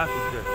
half is good.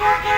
Thank you.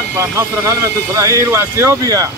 أكبر. مصر غلبت إسرائيل وأثيوبيا.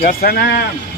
يا سلام.